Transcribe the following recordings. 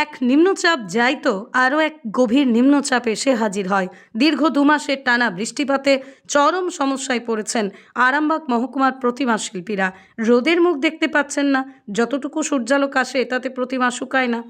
এক নিম্নচাপ যাই তো আরও এক গভীর নিম্নচাপ এসে হাজির হয়। দীর্ঘ দু মাসের টানা বৃষ্টিপাতে চরম সমস্যায় পড়েছেন আরামবাগ মহকুমার প্রতিমা শিল্পীরা। রোদের মুখ দেখতে পাচ্ছেন না, যতটুকু সূর্যালোক আসে তাতে প্রতিমা শুকায় না।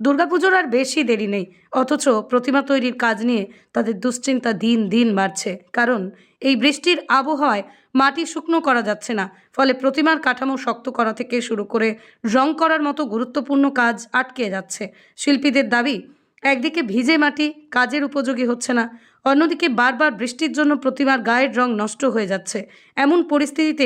দুর্গাপুজোর আর বেশি দেরি নেই। অথচ প্রতিমা তৈরির কাজ নিয়ে তাদের দুশ্চিন্তা দিন দিন বাড়ছে। কারণ এই বৃষ্টির আবহাওয়ায় মাটি শুকনো করা যাচ্ছে না। ফলে প্রতিমার কাঠামো শক্ত করা থেকে শুরু করে রং করার মতো গুরুত্বপূর্ণ কাজ আটকে যাচ্ছে। শিল্পীদের দাবি, একদিকে ভিজে মাটি কাজের উপযোগী হচ্ছে না, অন্যদিকে বারবার বৃষ্টির জন্য প্রতিমার গায়ের রং নষ্ট হয়ে যাচ্ছে। এমন পরিস্থিতিতে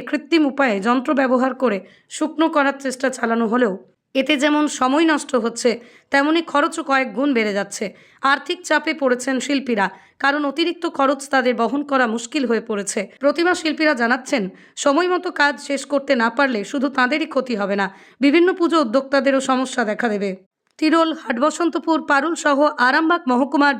কৃত্রিম উপায়ে যন্ত্র ব্যবহার করে শুকনো করার চেষ্টা চালানো হলেও এতে যেমন সময় নষ্ট হচ্ছে, তেমনি খরচও কয়েক গুণ বেড়ে যাচ্ছে। আর্থিক চাপে পড়েছেন শিল্পীরা, কারণ অতিরিক্ত খরচ তাদের বহন করা মুশকিল হয়ে পড়েছে। প্রতিমা শিল্পীরা জানাচ্ছেন, সময় মতো কাজ শেষ করতে না পারলে শুধু তাঁদেরই ক্ষতি হবে না, বিভিন্ন পুজো উদ্যোক্তাদেরও সমস্যা দেখা দেবে। তিরোল, হাটবসন্তপুর, পারুল সহ আরামবাগ মহকুমার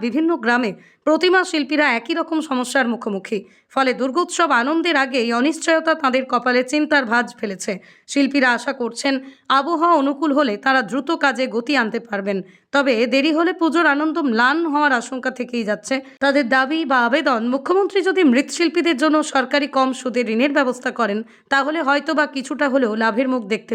বিভিন্ন গ্রামে প্রতিমা শিল্পীরা একই রকম সমস্যার মুখোমুখি। ফলে দুর্গোৎসব আনন্দের আগেই অনিশ্চয়তা তাদের কপালে চিন্তার ভাঁজ ফেলেছে। শিল্পীরা আশা করছেন, আবহাওয়া অনুকূল হলে তারা দ্রুত কাজে গতি আনতে পারবেন। তবে দেরি হলে পুজোর আনন্দ ম্লান হওয়ার আশঙ্কা থেকেই যাচ্ছে। তাদের দাবি বা আবেদন, মুখ্যমন্ত্রী যদি মৃৎশিল্পীদের জন্য সরকারি কম সুদে ঋণের ব্যবস্থা করেন, তাহলে হয়তো বা কিছুটা হলেও লাভের মুখ দেখতে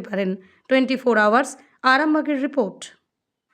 পারেন। টোয়েন্টি ফোর আওয়ার্স, আরামবাগের রিপোর্ট।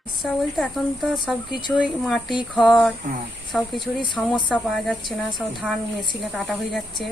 সমস্যা বলতে এখন তো সব কিছুই মাটি খড় হ্যাঁ। সব কিছুরই সমস্যা পাওয়া যাচ্ছে না। সব ধান মেশিনে কাটা হয়ে যাচ্ছে।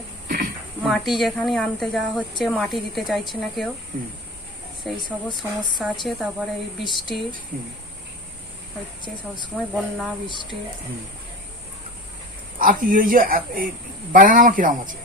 মাটি যেখানে আনতে যাওয়া হচ্ছে মাটি দিতে চাইছে না কেউ। সেই সব সমস্যা আছে। তারপরে এই বৃষ্টি হচ্ছে সবসময় বন্যা বৃষ্টি। আর কি এই যে এই বানানামা আছে?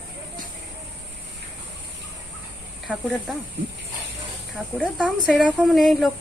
ঠাকুরের দাম? ঠাকুরের দাম সেই রকম নেই। লোক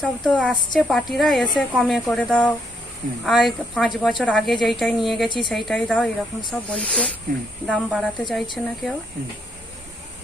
সব তো আসছে পার্টিরা এসে কমে করে দাও। আর পাঁচ বছর আগে যেইটাই নিয়ে গেছি সেইটাই দাও এরকম সব বলছে। দাম বাড়াতে চাইছে না কেউ।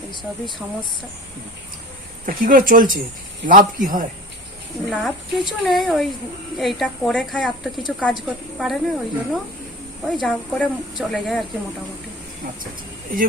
এইসবই সমস্যা। তা কি করে চলছে? লাভ কি হয়? লাভ কিছু নেই ওই এইটা করে খায় আর তো কিছু কাজ করতে পারে না ওই জন্য ওই যা করে চলে যায় আর কি মোটামুটি। আচ্ছা আচ্ছা। এই যে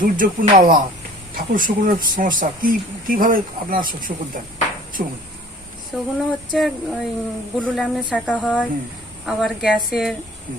দুর্যোগপূর্ণ আবহাওয়া ঠাকুর শুকুরের সমস্যা কি কীভাবে আপনার শুকুর দেন? শুকুন সেগুলো হচ্ছে ওই বুলু ল্যামে শেখা হয় আবার গ্যাসের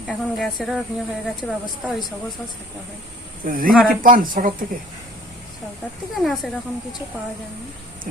এখন গ্যাসেরও ইয়ে হয়ে গেছে ব্যবস্থা ওই সবও সব শেখা হয়। ঋণ কি পান সরকার থেকে? সরকার থেকে না সেরকম কিছু পাওয়া যায় না।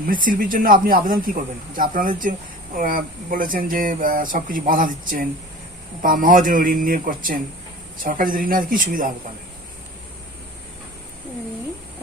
মৃৎশিল্পীর জন্য আপনি আবেদন কি করবেন? যে আপনাদের যে বলেছেন যে আহ, সবকিছু বাধা দিচ্ছেন বা মহাজন ঋণ নিয়ে করছেন সরকার যদি ঋণ কি সুবিধা হবে তাহলে?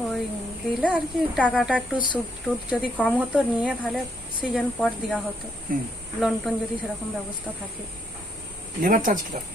ওই দিলে আর কি টাকাটা একটু সুদ যদি কম হতো নিয়ে তাহলে সিজন পর দেওয়া হতো। হুম। লোন টোন যদি সেরকম ব্যবস্থা থাকে। লেবার চার্জ কীরকম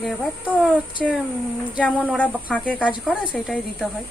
লেবার তো হচ্ছে যেমন ওরা ফাঁকে কাজ করে সেটাই দিতে হয়।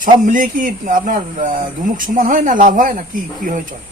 সব মিলিয়ে কি আপনার দুমুখ সমান হয় না লাভ হয় না? কি কি হয় চলে?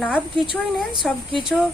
লাভ কিছুই নেই সব কিছু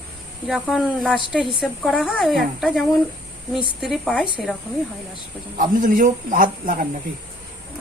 যখন লাস্টে হিসেব করা হয় ওই একটা যেমন মিস্ত্রি পায় সেরকমই হয় লাস্ট পর্যন্ত। আপনি তো নিজেও হাত লাগান নাকি?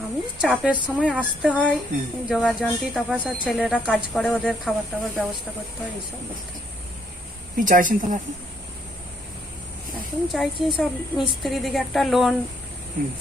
আমি চাপের সময় আসতে হয়। জোগাড় তারপর সব ছেলেরা কাজ করে ওদের খাবার টাবার ব্যবস্থা করতে হয় এইসব কি চাইছেন তাহলে এখন চাইছি সব মিস্ত্রি দিকে একটা লোন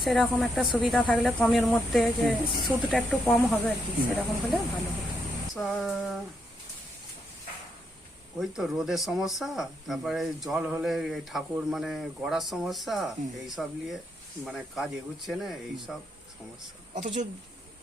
সেরকম একটা সুবিধা থাকলে কমের মধ্যে যে সুদটা একটু কম হবে আর কি সেরকম হলে ভালো হবে ওই তো রোদের সমস্যা তারপরে জল হলে এই ঠাকুর মানে গড়ার সমস্যা এই সব নিয়ে মানে কাজ এগুচ্ছে না এই সব সমস্যা অথচ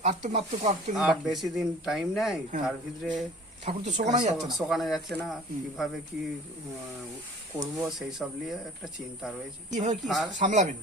আর তো মাত্র কয়েকটা আর বেশি দিন টাইম নেই হ্যাঁ। তার ভিতরে ঠাকুর তো শোকানো যাচ্ছে শোকানো যাচ্ছে না কীভাবে কি করব সেই সব নিয়ে একটা চিন্তা রয়েছে। কীভাবে কি সামলাবেন?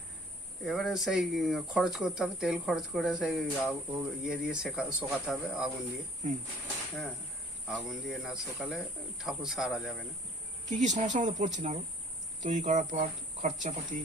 এবারে সেই খরচ করতে হবে তেল খরচ করে সেই ইয়ে দিয়ে শোকাতে হবে আগুন দিয়ে। হ্যাঁ আগুন দিয়ে না শোকালে ঠাকুর সারা যাবে না। কি কি সমস্যার মধ্যে পড়ছেন আরও? তৈরি করার পর খরচাপাতি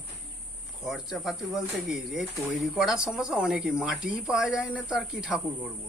খরচাপাতি বলতে কি এই তৈরি করার সমস্যা অনেকই মাটি পাওয়া যায় না তার কি ঠাকুর করব?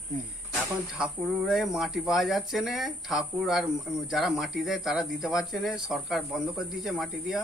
এখন ঠাকুরে মাটি পাওয়া যাচ্ছে না ঠাকুর আর যারা মাটি দেয় তারা দিতে পারছে না সরকার বন্ধ করে দিয়েছে মাটি দিয়া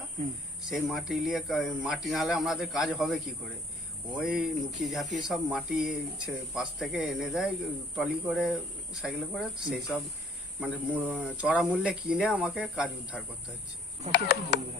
সেই মাটি নিয়ে মাটি নালে আমাদের কাজ হবে কি করে? ওই নুকি ঝাঁকি সব মাটি পাশ থেকে এনে দেয় টলি করে সাইকেলে করে সেই সব মানে চড়া মূল্যে কিনে আমাকে কাজ উদ্ধার করতে হচ্ছে।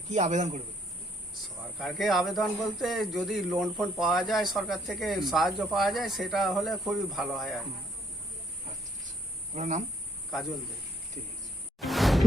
কি আবেদন করবেন সরকারকে আবেদন বলতে যদি লোন ফোন পাওয়া যায় সরকার থেকে সাহায্য পাওয়া যায় সেটা হলে খুবই ভালো হয় আর নাম? কাজল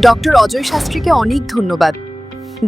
ডক্টর অজয় শাস্ত্রীকে অনেক ধন্যবাদ।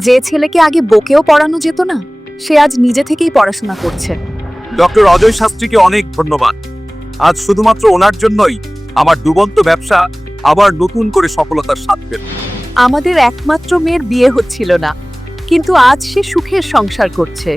যে ছেলেকে আগে বকেও পড়ানো যেত না সে আজ নিজে থেকেই পড়াশোনা করছে। ডক্টর অজয় শাস্ত্রীকে অনেক ধন্যবাদ। আজ শুধুমাত্র ওনার জন্যই আমার ডুবন্ত ব্যবসা আবার নতুন করে সফলতার স্বাদ পেল। আমাদের একমাত্র মেয়ের বিয়ে হচ্ছিল না। কিন্তু আজ সে সুখের সংসার করছে।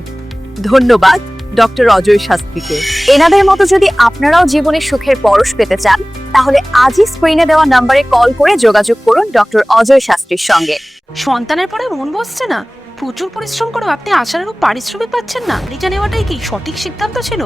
ধন্যবাদ, ডক্টর অজয় শাস্ত্রীকে। এনাদের মতো যদি আপনারাও জীবনে সুখের পরশ পেতে চান, তাহলে আজই স্ক্রিনে দেওয়া নম্বরে কল করে যোগাযোগ করুন ডক্টর অজয় শাস্ত্রীর সঙ্গে। সন্তানের পরে মন বসছে না? প্রচুর পরিশ্রম করেও আপনি আশানুরূপ পারিশ্রমিক পাচ্ছেন না? রিটা নেওয়াটাই কি সঠিক সিদ্ধান্ত ছিল?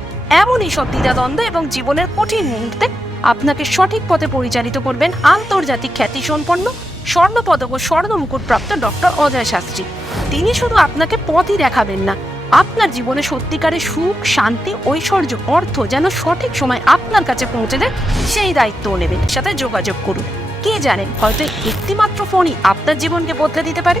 এমনই সব দ্বিধাদ্বন্দ্ব এবং জীবনের কঠিন মুহূর্তে আপনাকে সঠিক পথে পরিচালিত করবেন আন্তর্জাতিক খ্যাতি সম্পন্ন স্বর্ণপদক ও স্বর্ণ মুকুটপ্রাপ্ত ডক্টর অজয় শাস্ত্রী। তিনি শুধু আপনাকে পথই দেখাবেন না, আপনার জীবনে সত্যিকারের সুখ, শান্তি, ঐশ্বর্য, অর্থ যেন সঠিক সময় আপনার কাছে পৌঁছে দেয় সেই দায়িত্বও নেবেন। সাথে যোগাযোগ করুন। কে জানেন হয়তো একটিমাত্র ফোনই আপনার জীবনকে বদলে দিতে পারে।